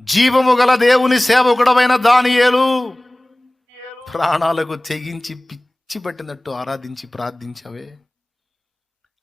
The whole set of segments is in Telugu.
జీవము గల దేవుని సేవకుడమైన దానియేలు ప్రాణాలకు తెగించి పిచ్చి పట్టినట్టు ఆరాధించి ప్రార్థించవే.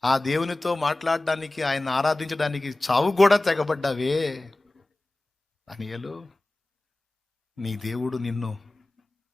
ఆ దేవునితో మాట్లాడడానికి ఆయన ఆరాధించడానికి చావు కూడా తెగబడ్డావే. దానియలు నీ దేవుడు నిన్ను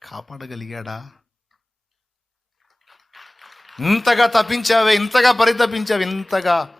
కాపాడగలిగాడా? ఇంతగా తప్పించావే ఇంతగా పరితపించావే ఇంతగా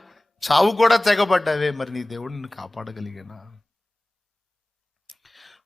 చావు కూడా తెగబడ్డావే మరి నీ దేవుడు నిన్ను కాపాడగలిగానా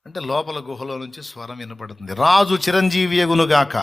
అంటే లోపల గుహలో నుంచి స్వరం వినపడుతుంది. రాజు చిరంజీవి ఎగునుగాక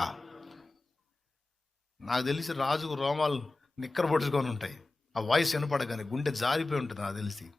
నాకు తెలిసి రాజుకు రోమాలు నిక్కర పొడుచుకొని ఉంటాయి. ఆ వాయిస్ వినపడగానే గుండె జారిపోయి ఉంటుంది నాకు తెలిసి.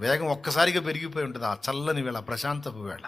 వేగం ఒక్కసారిగా పెరిగిపోయి ఉంటుంది ఆ చల్లని వేళ ప్రశాంతపు వేళ.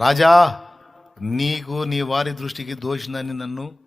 రాజా నీకు నీ వారి దృష్టికి దోషినని నన్ను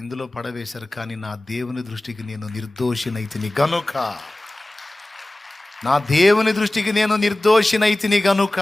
ఇందులో పడవేశారు కానీ నా దేవుని దృష్టికి నేను నిర్దోషినైతిని గనుక. నా దేవుని దృష్టికి నేను నిర్దోషినైతిని గనుక.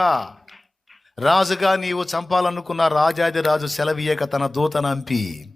రాజుగా నీవు చంపాలనుకున్న రాజాది రాజు సెలవీయక తన దూతను అంపి.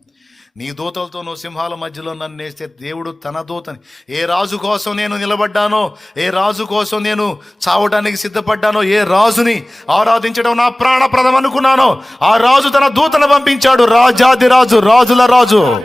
నీ దూతలతో నువ్వు సింహాల మధ్యలో నన్ను వేస్తే దేవుడు తన దూతని. ఏ రాజు కోసం నేను నిలబడ్డానో ఏ రాజు కోసం నేను చావడానికి సిద్ధపడ్డానో ఏ రాజుని ఆరాధించడం నా ప్రాణప్రదం అనుకున్నానో ఆ రాజు తన దూతను పంపించాడు. రాజాది రాజు రాజుల రాజు.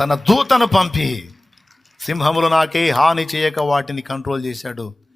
తన దూతను పంపి. సింహములు నాకే హాని చేయక వాటిని కంట్రోల్ చేశాడు.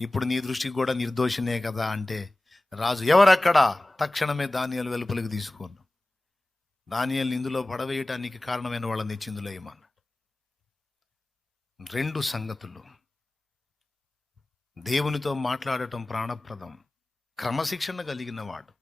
ఇప్పుడు నీ దృష్టికి కూడా నిర్దోషినే కదా అంటే రాజు ఎవరక్కడ? తక్షణమే ధాన్యాలు వెలుపలికి తీసుకోను ధాన్యాలు ఇందులో పడవేయటానికి కారణమైన వాళ్ళని తెచ్చి ఏమన్నాడు రెండు సంగతులు. దేవునితో మాట్లాడటం ప్రాణప్రదం. క్రమశిక్షణ కలిగిన వాడు.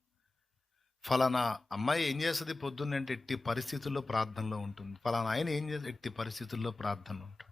ఫలానా అమ్మాయి ఏం చేస్తుంది పొద్దున్నంటే ఎట్టి పరిస్థితుల్లో ప్రార్థనలో ఉంటుంది. ఫలానా ఆయన ఏం చేస్తే ఎట్టి పరిస్థితుల్లో ప్రార్థనలో ఉంటుంది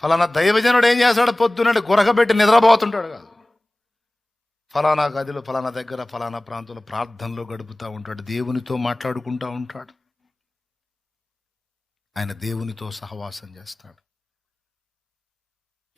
ఫలానా దైవజనుడు ఏం చేస్తాడు? పొద్దున్నంటే గురకబెట్టి నిద్రపోతుంటాడు కాదు. ఫలానా గదిలో ఫలానా దగ్గర ఫలానా ప్రాంతంలో ప్రార్థనలో గడుపుతూ ఉంటాడు. దేవునితో మాట్లాడుకుంటూ ఉంటాడు. ఆయన దేవునితో సహవాసం చేస్తాడు.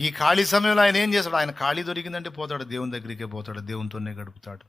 ఈ ఖాళీ సమయంలో ఆయన ఏం చేస్తాడు? ఆయన ఖాళీ దొరికిందంటే పోతాడు. దేవుని దగ్గరికే పోతాడు. దేవునితోనే గడుపుతాడు.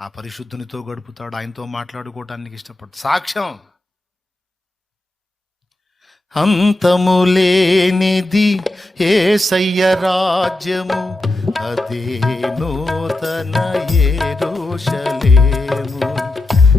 ఆ పరిశుద్ధునితో గడుపుతాడు. ఆయనతో మాట్లాడుకోవటానికి ఇష్టపడతాడు. సాక్ష్యం అంతములేనిది ఏసయ్య రాజ్యము అదే నూతన ఏరోషలేము.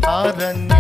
అరణ్య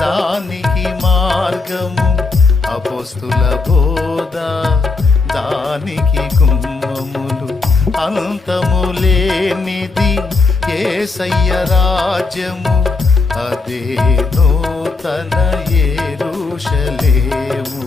దానికి మార్గము అపోస్తుల బోధ దానికి గుమ్మములు. అంతములేనిది ఏసయ్య రాజ్యము అదే నూతన ఏరుషలేము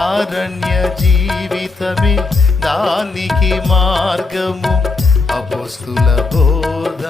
అరణ్య జీవితమే దానికి మార్గము. అపోస్తుల బోధ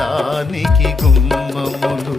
దానికి గుమ్మములు.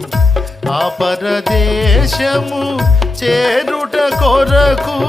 ఆ పరదేశము చేరుట కొరకు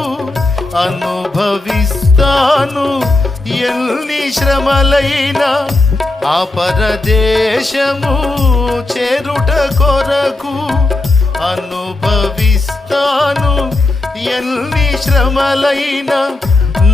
అనుభవిస్తాను. ఎన్ని శ్రమలైనా ఆ పరదేశము చేరుట కొరకు అనుభవిస్తాను. ఎన్ని శ్రమలైనా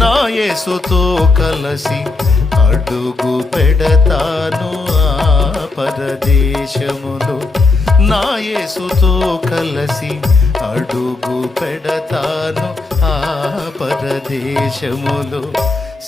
నా యేసుతో కలసి అడుగు పెడతాను ఆ పరదేశములో. నా యేసుతో కలసి అడుగు పెడతాను ఆ పరదేశములో.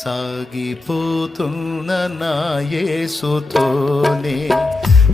సాగిపోతున్న నా యేసుతోనే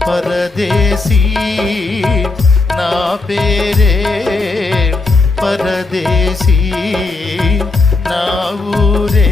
పరదేశీ నా పేరే పరదేశీ నా ఊరే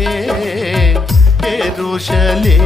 ఎరుషలే.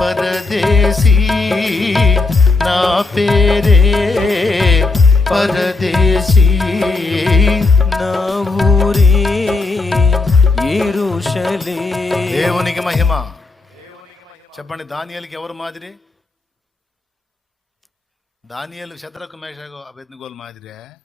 పరదేశీ నా పేరే పరదేశీ నా ఊరే యెరూషలే దేవునికి మహిమ. చెప్పండి దానియాలకి ఎవరు మాదిరి? దానియాలు శత్రకు మేషకు అభెజ్ఞగోలు మాదిరే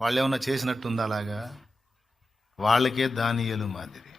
వాళ్ళు ఏమన్నా చేసినట్టుందా అలాగా? వాళ్ళకే దానియలు మాదిరి.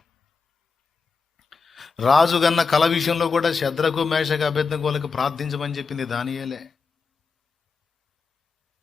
రాజు గన్న కళ విషయంలో కూడా శద్రకు మేషకు అభ్యర్థగోలకు ప్రార్థించమని చెప్పింది దానియేలే.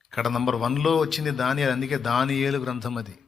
ఇక్కడ నంబర్ వన్లో వచ్చింది దానియలు అందుకే దానియేలు గ్రంథం అది.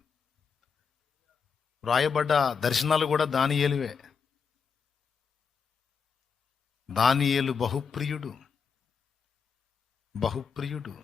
రాయబడ్డ దర్శనాలు కూడా దానియేలువే. దానియేలు బహుప్రియుడు. బహుప్రియుడు.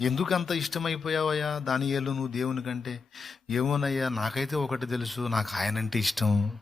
ఎందుకంత ఇష్టమైపోయావయ్యా ఇష్టమైపోయావయ్యా దానియేలు నువ్వు దేవుని కంటే? ఏమోనయ్యా నాకైతే ఒకటి తెలుసు నాకు ఆయనంటే ఇష్టం.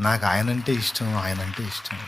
నాకు ఆయనంటే ఇష్టం ఆయనంటే ఇష్టం.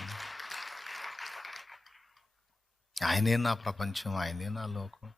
ఆయనే నా ప్రపంచం ఆయనే నా లోకం.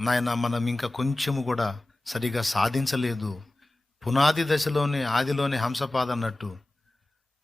నాయన మనం ఇంకా కొంచెము కూడా సరిగా సాధించలేదు. పునాది దశలోనే ఆదిలోనే హంసపాద అన్నట్టు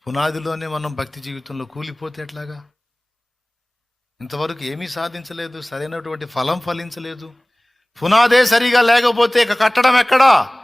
పునాదిలోనే మనం భక్తి జీవితంలో కూలిపోతే ఎట్లాగా? ఇంతవరకు ఏమీ సాధించలేదు సరైనటువంటి ఫలం ఫలించలేదు. పునాదే సరిగా లేకపోతే ఇక కట్టడం ఎక్కడా?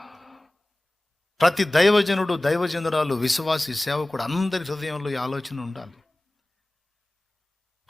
ప్రతి దైవజనుడు దైవజనురాలు విశ్వాసి సేవకుడు అందరి హృదయంలో ఈ ఆలోచన ఉండాలి.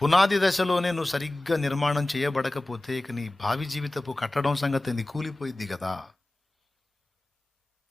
పునాది దశలోనే నువ్వు సరిగ్గా నిర్మాణం చేయబడకపోతే ఇక నీ భావి జీవితపు కట్టడం సంగతి నీ కూలిపోయింది కదా.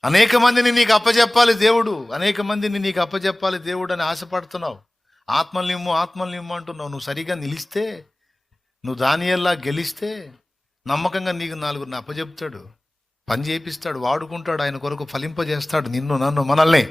అనేక మందిని నీకు అప్పచెప్పాలి దేవుడు అనేక మందిని నీకు అప్పచెప్పాలి దేవుడు అని ఆశపడుతున్నావు. ఆత్మల్నిమ్ము ఆత్మల్నిమ్ము అంటున్నావు. నువ్వు సరిగా నిలిస్తే నువ్వు దానియల్లా గెలిస్తే నమ్మకంగా నీకు నాలుగురిని అప్పజెప్తాడు. పని చేపిస్తాడు వాడుకుంటాడు ఆయన కొరకు ఫలింపజేస్తాడు నిన్ను నన్ను మనల్ని.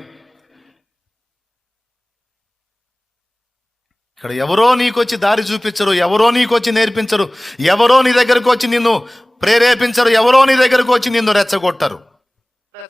ఇక్కడ ఎవరో నీకొచ్చి దారి చూపించరు ఎవరో నీకొచ్చి నేర్పించరు ఎవరో నీ దగ్గరకు వచ్చి నిన్ను ప్రేరేపించరు ఎవరో నీ దగ్గరకు వచ్చి నిన్ను రెచ్చగొట్టరు.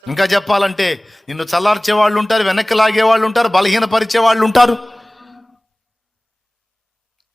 ఇంకా చెప్పాలంటే నిన్ను చల్లార్చే వాళ్ళు ఉంటారు వెనక్కి లాగే వాళ్ళు ఉంటారు బలహీనపరిచే వాళ్ళు ఉంటారు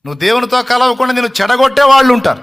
నువ్వు దేవునితో కలవకుండా నిన్ను చెడగొట్టే వాళ్ళు ఉంటారు.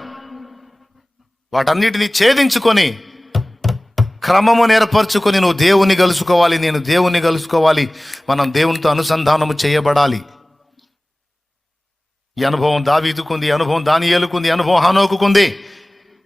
వాటన్నిటిని ఛేదించుకొని క్రమము ఏర్పరచుకొని నువ్వు దేవుని కలుసుకోవాలి నేను దేవుని కలుసుకోవాలి మనం దేవునితో అనుసంధానము చేయబడాలి. ఈ అనుభవం దావీదుకుంది ఈ అనుభవం దాని ఏలుకుంది ఈ అనుభవం హానోకుకుంది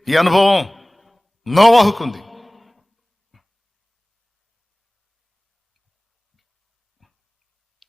ఈ అనుభవం నోవాహుకుంది.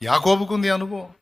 యాకోబుకుంది అనుభవం.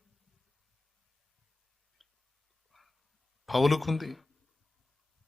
పౌలుకుంది.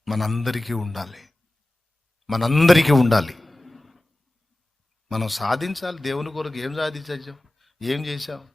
మనందరికీ ఉండాలి. మనందరికీ ఉండాలి. మనం సాధించాలి. దేవుని కొరకు ఏం సాధించాం ఏం చేశాం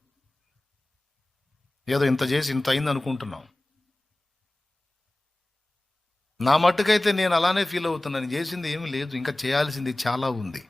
ఏదో ఇంత చేసి ఇంత అయింది అనుకుంటున్నాం నా మట్టుకైతే నేను అలానే ఫీల్ అవుతున్నాను చేసింది ఏమీ లేదు. ఇంకా చేయాల్సింది చాలా ఉంది.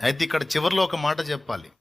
అయితే ఇక్కడ చివరిలో ఒక మాట చెప్పాలి.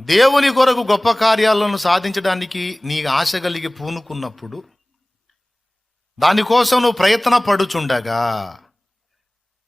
దేవుని కొరకు గొప్ప కార్యాలను సాధించడానికి నీ ఆశ కలిగి పూనుకున్నప్పుడు దానికోసం నువ్వు ప్రయత్న పడుచుండగా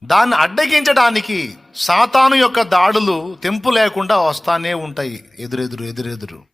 దాన్ని అడ్డగించడానికి సాతాను యొక్క దాడులు తెంపు లేకుండా వస్తానే ఉంటాయి ఎదురెదురు ఎదురెదురు.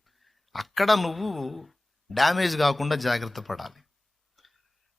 అక్కడ నువ్వు డ్యామేజ్ కాకుండా జాగ్రత్త పడాలి.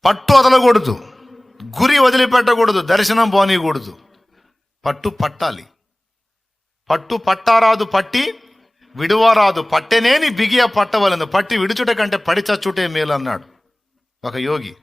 పట్టు వదలకూడదు గురి వదిలిపెట్టకూడదు దర్శనం పోనీయకూడదు. పట్టు పట్టాలి. పట్టు పట్టారాదు పట్టి విడువరాదు పట్టెనేని బిగియ పట్టవలను పట్టి విడుచుట కంటే పడి చచ్చుటే మేలు అన్నాడు ఒక యోగి.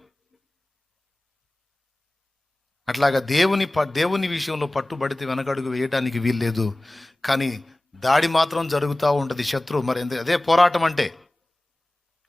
అట్లాగా దేవుని ప- దేవుని విషయంలో పట్టుబడితే వెనకడుగు వేయడానికి వీల్లేదు. కానీ దాడి మాత్రం జరుగుతూ ఉంటుంది శత్రువు మరి అదే పోరాటం అంటే?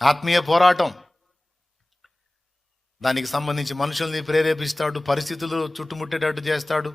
ఆత్మీయ పోరాటం. దానికి సంబంధించి మనుషుల్ని ప్రేరేపిస్తాడు పరిస్థితులు చుట్టుముట్టేటట్టు చేస్తాడు.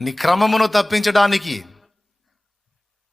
నీ క్రమమును తప్పించడానికి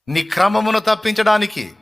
నీ క్రమమును తప్పించడానికి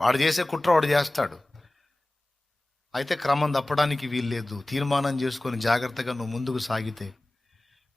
వాడు చేసే కుట్ర వాడు చేస్తాడు. అయితే క్రమం తప్పడానికి వీల్లేదు. తీర్మానం చేసుకొని జాగ్రత్తగా నువ్వు ముందుకు సాగితే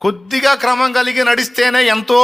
కొద్దిగా క్రమం కలిగి నడిస్తేనే ఎంతో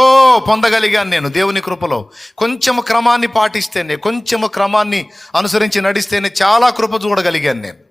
పొందగలిగాను నేను దేవుని కృపలో. కొంచెం క్రమాన్ని పాటిస్తేనే కొంచెము క్రమాన్ని అనుసరించి నడిస్తేనే చాలా కృప చూడగలిగాను నేను.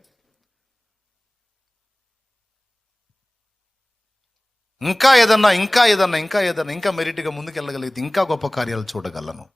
ఇంకా ఏదన్నా ఇంకా ఏదన్నా ఇంకా ఏదన్నా ఇంకా మెరిట్గా ముందుకెళ్ళగలిగితే ఇంకా గొప్ప కార్యాలు చూడగలను.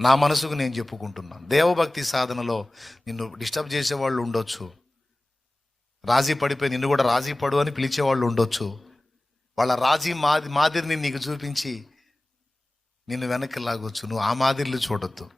నా మనసుకు నేను చెప్పుకుంటున్నాను. దేవభక్తి సాధనలో నిన్ను డిస్టర్బ్ చేసేవాళ్ళు ఉండొచ్చు. రాజీ పడిపోయి నిన్ను కూడా రాజీ పడు అని పిలిచేవాళ్ళు ఉండొచ్చు. వాళ్ళ రాజీ మాది మాదిరిని నీకు చూపించి నిన్ను వెనక్కి లాగొచ్చు. నువ్వు ఆ మాదిరిలు చూడొద్దు.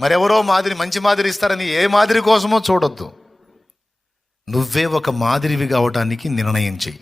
మరెవరో మాదిరి మంచి మాదిరి ఇస్తారని ఏ మాదిరి కోసమో చూడొద్దు. నువ్వే ఒక మాదిరివి కావటానికి నిర్ణయం చెయ్యి.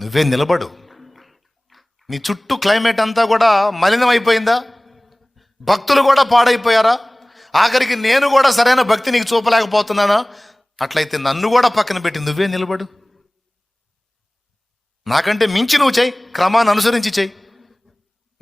నువ్వే నిలబడు. నీ చుట్టూ క్లైమేట్ అంతా కూడా మలినం అయిపోయిందా భక్తులు కూడా పాడైపోయారా? ఆఖరికి నేను కూడా సరైన భక్తి నీకు చూపలేకపోతున్నానా? అట్లయితే నన్ను కూడా పక్కన పెట్టి నువ్వే నిలబడు. నాకంటే మించి నువ్వు చేయి క్రమాన్ని అనుసరించి చేయి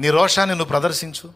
నీ రోషాన్ని నువ్వు ప్రదర్శించు.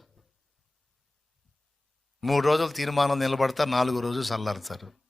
మూడు రోజులు తీర్మానం నిలబడతారు నాలుగు రోజులు చల్లారుతారు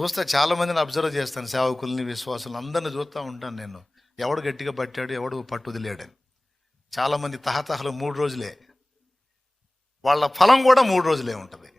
చూస్తే చాలామందిని అబ్జర్వ్ చేస్తాను సేవకుల్ని విశ్వాసులు అందరిని చూస్తూ ఉంటాను నేను. ఎవడు గట్టిగా పట్టాడు ఎవడు పట్టు వదిలేడని చాలామంది తహతహలు మూడు రోజులే. వాళ్ళ ఫలం కూడా మూడు రోజులే ఉంటుంది.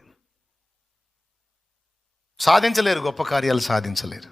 సాధించలేరు గొప్ప కార్యాలు సాధించలేరు.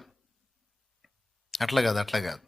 అట్లా కాదు అట్లా కాదు.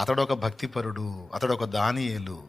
అతడు ఒక భక్తిపరుడు అతడు ఒక దానియేలు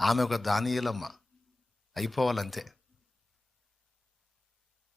ఆమె ఒక దానియేలమ్మ. అయిపోవాలంతే.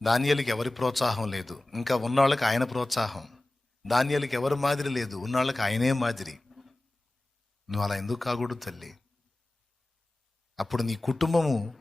దానియేలుకి ఎవరి ప్రోత్సాహం లేదు. ఇంకా ఉన్నవాళ్ళకి ఆయన ప్రోత్సాహం. దానియేలుకి ఎవరి మాదిరి లేదు. ఉన్నవాళ్ళకి ఆయనే మాదిరి. నువ్వు అలా ఎందుకు కాకూడదు తల్లి? అప్పుడు నీ కుటుంబము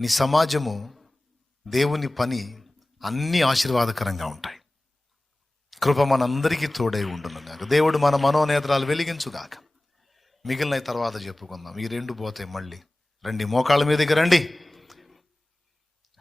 నీ సమాజము దేవుని పని అన్నీ ఆశీర్వాదకరంగా ఉంటాయి. కృప మనందరికీ తోడై ఉండునుగాక. దేవుడు మన మనోనేత్రాలు వెలిగించుగాక. మిగిలిన తర్వాత చెప్పుకుందాం. ఈ రెండు పోతే మళ్ళీ. రండి మోకాళ్ళ మీదకి రండి.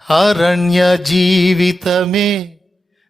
అరణ్య జీవితమే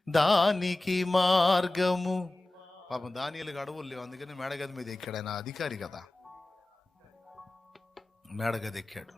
దానికి మార్గము. పాపం దానిలకు అడవులు లేవు. అందుకని మేడగది మీద ఎక్కాడు. ఆయన అధికారి కదా. మేడగది ఎక్కాడు.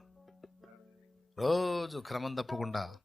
రోజు క్రమం తప్పకుండా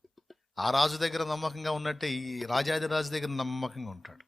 ఆ రాజు దగ్గర నమ్మకంగా ఉన్నట్టే ఈ రాజాది రాజు దగ్గర నమ్మకంగా ఉంటాడు.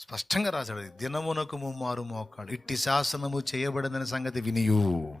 స్పష్టంగా రాశాడు. దినమునకు ముమ్మారు మోకాడు. ఇట్టి శాసనము చేయబడిందనే సంగతి వినియు.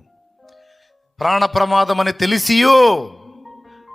ప్రాణ ప్రమాదం అని తెలిసియో.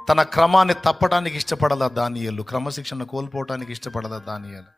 తన క్రమాన్ని తప్పడానికి ఇష్టపడదా దానియలు. క్రమశిక్షణ కోల్పోవటానికి ఇష్టపడదా దానియలు.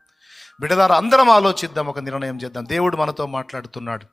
బిడదారు అందరం ఆలోచిద్దాం ఒక నిర్ణయం చేద్దాం. దేవుడు మనతో మాట్లాడుతున్నాడు.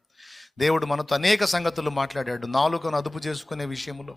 దేవుడు మనతో అనేక సంగతులు మాట్లాడాడు. నాలుకను అదుపు చేసుకునే విషయంలో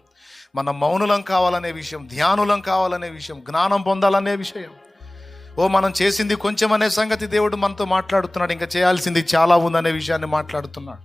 మన మౌనులం కావాలనే విషయం ధ్యానులం కావాలనే విషయం జ్ఞానం పొందాలనే విషయం. ఓ మనం చేసింది కొంచెం అనే సంగతి దేవుడు మనతో మాట్లాడుతున్నాడు. ఇంకా చేయాల్సింది చాలా ఉందనే విషయాన్ని మాట్లాడుతున్నాడు.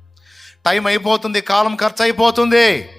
టైం అయిపోతుంది కాలం ఖర్చు అయిపోతుంది.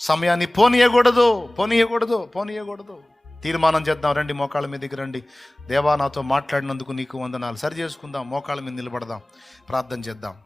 సమయాన్ని పోనీయకూడదు పోనీయకూడదు పోనీయకూడదు. తీర్మానం చేద్దాం రండి మోకాళ్ళ మీదకి రండి. దేవా నాతో మాట్లాడినందుకు నీకు వందనాలు. సరి చేసుకుందాం మోకాళ్ళ మీద నిలబడదాం. ప్రార్థన చేద్దాం.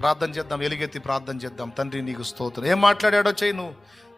ప్రార్థన చేద్దాం ఎలుగెత్తి ప్రార్థన చేద్దాం. తండ్రి నీకు స్తోత్రం. ఏం మాట్లాడాడో చెయ్యి నువ్వు.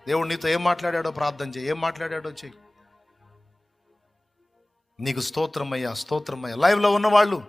దేవుడు నీతో ఏం మాట్లాడాడో ప్రార్థన చేయి. ఏం మాట్లాడాడో చెయ్యి. నీకు స్తోత్రమయ్యా స్తోత్రమయ్యా లైవ్లో ఉన్నవాళ్ళు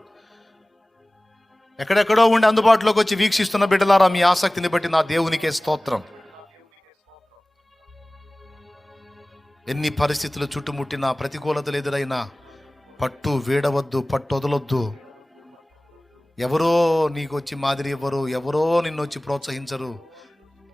ఎక్కడెక్కడో ఉండి అందుబాటులోకి వచ్చి వీక్షిస్తున్న బిడ్డలారా మీ ఆసక్తిని బట్టి నా దేవునికే స్తోత్రం. ఎన్ని పరిస్థితులు చుట్టుముట్టినా ప్రతికూలతలు ఎదురైనా పట్టు వీడవద్దు పట్టు వదలొద్దు. ఎవరో నీకు వచ్చి మాదిరి ఇవ్వరు ఎవరో నిన్ను వచ్చి ప్రోత్సహించరు.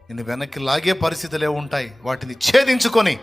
నిన్ను వెనక్కి లాగే పరిస్థితులే ఉంటాయి. వాటిని ఛేదించుకొని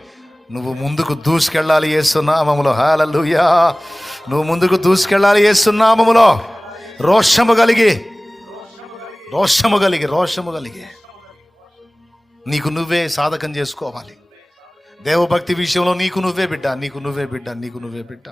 నువ్వు ముందుకు దూసుకెళ్ళాలి ఏసునామములో హాలూయా నువ్వు ముందుకు దూసుకెళ్ళాలి ఏసునామములో రోషము కలిగి రోషము కలిగి రోషము కలిగి. నీకు నువ్వే సాధకం చేసుకోవాలి. దేవభక్తి విషయంలో నీకు నువ్వే బిడ్డ నీకు నువ్వే బిడ్డ నీకు నువ్వే బిడ్డ.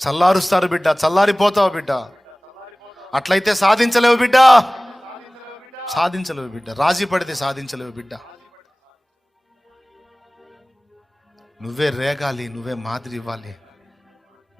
చల్లారుస్తారు బిడ్డ చల్లారిపోతావు బిడ్డ. అట్లయితే సాధించలేవు బిడ్డ. సాధించలేవు బిడ్డ. రాజీ పడితే సాధించలేవు బిడ్డ. నువ్వే రేగాలి నువ్వే మాదిరి ఇవ్వాలి.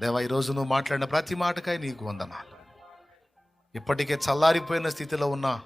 దేవా ఈరోజు నువ్వు మాట్లాడిన ప్రతి మాటకై నీకు వందనాలు. ఇప్పటికే చల్లారిపోయిన స్థితిలో ఉన్న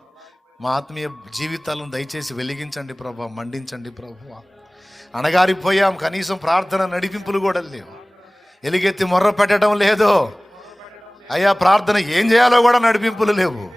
మా ఆత్మీయ జీవితాలను దయచేసి వెలిగించండి ప్రభా మండించండి ప్రభు. అణగారిపోయాం. కనీసం ప్రార్థన నడిపింపులు కూడా లేవు. ఎలుగెత్తి మొర్ర పెట్టడం లేదు. అయ్యా ప్రార్థన ఏం చేయాలో కూడా నడిపింపులు లేవు.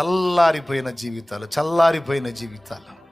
చల్లారిపోయిన జీవితాలు చల్లారిపోయిన జీవితాలు.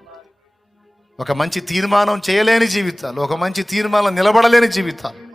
ఒక మంచి తీర్మానం చేయలేని జీవితాలు ఒక మంచి తీర్మానం నిలబడలేని జీవితాలు.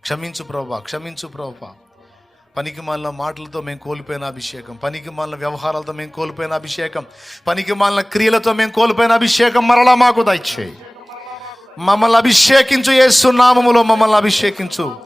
క్షమించు ప్రభా క్షమించు ప్రభా. పనికి మాలిన మాటలతో మేము కోల్పోయిన అభిషేకం. పనికి మాలిన వ్యవహారాలతో మేము కోల్పోయిన అభిషేకం. పనికి మాలిన క్రియలతో మేము కోల్పోయిన అభిషేకం మరలా మాకు దయచేయి. మమ్మల్ని అభిషేకించు ఏసునామములో మమ్మల్ని అభిషేకించు.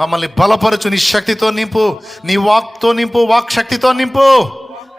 మమ్మల్ని బలపరచు నీ శక్తితో నింపు నీ వాక్తో నింపు వాక్ శక్తితో నింపు.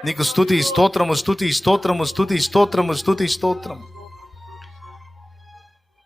నీకు స్తుతి స్తోత్రము స్తుతి స్తోత్రము స్తుతి స్తోత్రము స్తుతి స్తోత్రం.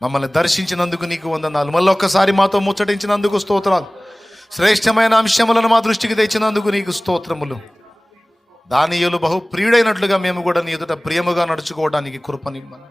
మమ్మల్ని దర్శించినందుకు నీకు వందనాలు. మళ్ళీ ఒక్కసారి మాతో ముచ్చటించినందుకు స్తోత్రాలు. శ్రేష్టమైన అంశములను మా దృష్టికి తెచ్చినందుకు నీకు స్తోత్రములు. దానియులు బహు ప్రియుడైనట్లుగా మేము కూడా నీ ఎదుట ప్రియముగా నడుచుకోవడానికి కృపనిమ్మని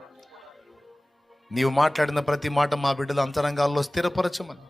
నీవు మాట్లాడిన ప్రతి మాట మా బిడ్డల అంతరంగాల్లో స్థిరపరచమని.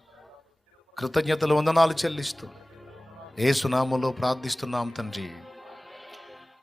కృతజ్ఞతలు వందనాలు చెల్లిస్తూ ఏ సునాములో ప్రార్థిస్తున్నాం తండ్రి.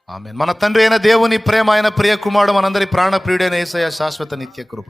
ఆమె మన తండ్రి అయిన దేవుని ప్రేమ అయిన ప్రియ కుమారుడు మనందరి ప్రాణ ప్రియుడైన ఏసయ శాశ్వత నిత్య కృప.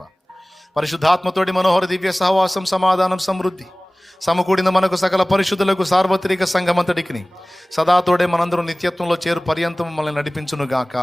పరిశుద్ధాత్మతోటి మనోహర దివ్య సహవాసం సమాధానం సమృద్ధి. సమకూడిన మనకు సకల పరిశుద్ధులకు సార్వత్రిక సంఘమంతటికి సదాతోడే మనందరం నిత్యత్వంలో చేరు పర్యంతం మనల్ని నడిపించునుగాక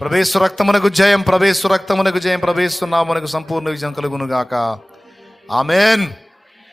ప్రవేశ రక్తమునకు జయం ప్రవేశ రక్తమునకు జయం ప్రవేశున్నామునకు సంపూర్ణ విజయం కలుగునుగాక ఆమెన్.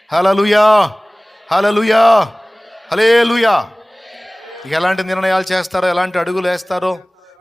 హలలుయా హలలుయా హలేలుయా ఇక ఎలాంటి నిర్ణయాలు చేస్తారో ఎలాంటి అడుగులు వేస్తారో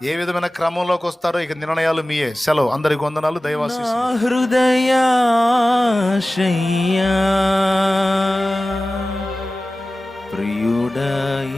ఏ విధమైన క్రమంలోకి వస్తారో ఇక నిర్ణయాలు మీయే. సెలవు. అందరి వందనాలు దైవాసి హృదయాశయ్యా ప్రియుడై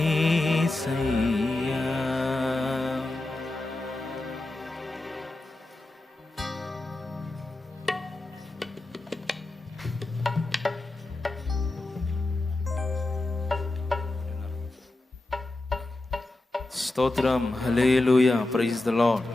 స్తోత్రం. హలేలుయ ప్రైజ్ ద లాడ్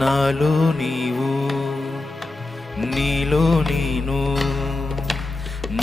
నాలో నీవు నీలో నేను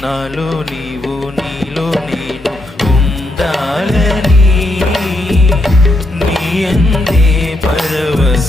నాలో నీవు నీలో నేను ఉండాలని నీ అందే పరవశ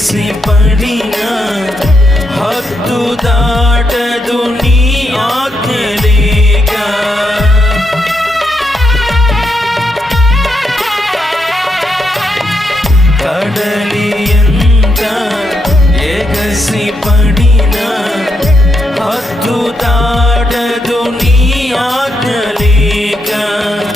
sleep, Bernie.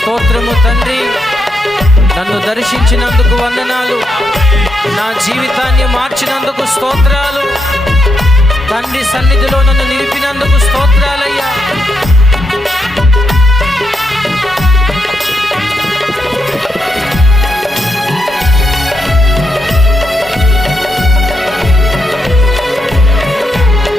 స్తోత్రము తండ్రి. నన్ను దర్శించినందుకు వందనాలు. నా జీవితాన్ని మార్చినందుకు స్తోత్రాలు. తండ్రి సన్నిధిలో నన్ను నిలిపినందుకు స్తోత్రాలయ్యా.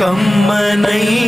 కమ్మనై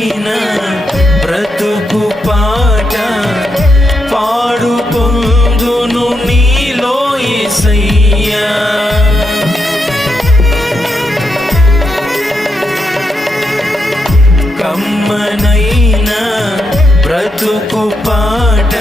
బ్రతుకు పాట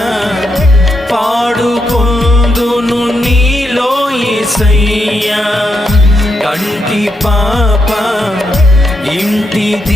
పాడుకొందును నీలో ఏసయ్యా. కంటి పాప ఇంటిది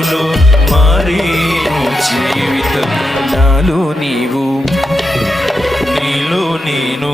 పాటులో మారేను జీవితం. నాలో నీవు నీలో నేను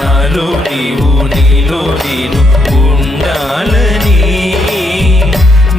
నాలో నీవు నీలో నేను ఉండాలని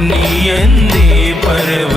నీ అందే పర్వ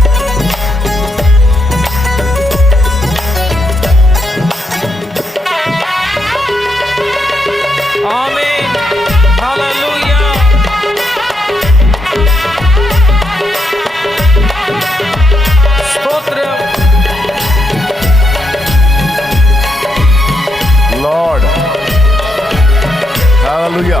హల్లెలూయా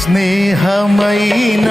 స్నేహమైన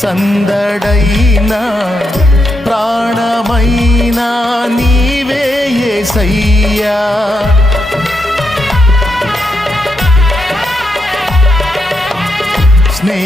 సందడైన ప్రాణమైన నీవే సయ్యా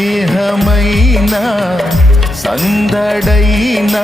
స్నేహమైన సందడైన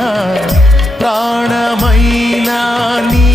ప్రాణమైన నీ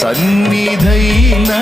సన్నిధైన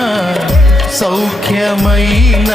సౌఖ్యమైన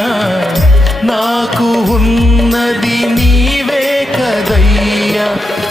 నాకు ఉన్నది నీవే కదయ్యా.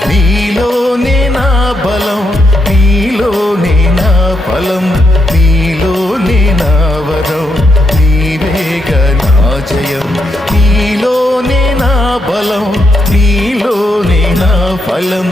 నీలోనే నా బలం నీలోనే నా ఫలం నీలోనే నా వరం. నీవేగా నా జయం నీలోనే నా బలం నీలోనే నా ఫలం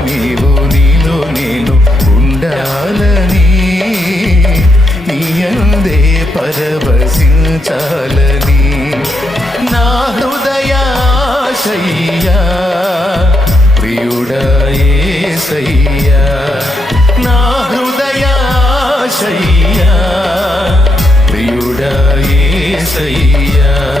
say yeah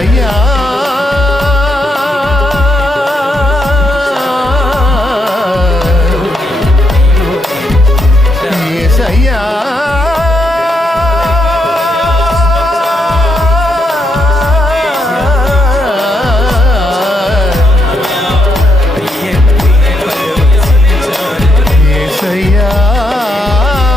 ஐயா.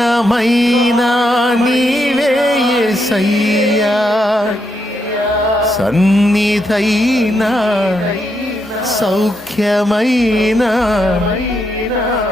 ప్రాణమైనా నీవే సయ్యా సన్నిధైనా సౌఖ్యమైనా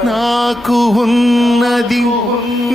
నాకు ఉన్నది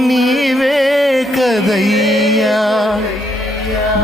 నీవే కదయ్యా.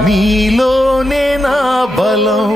నీలోనే నా బలం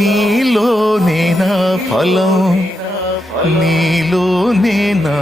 నీలోనే నా ఫలం నీలోనే నా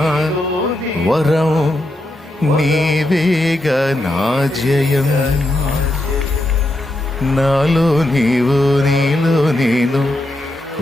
వరం. నీవేగ నా జయం. నాలో నీవు నీలో నేను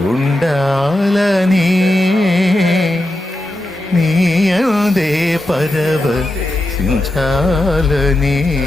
ఉండాలని. నీ అందే పరవ సించాలని.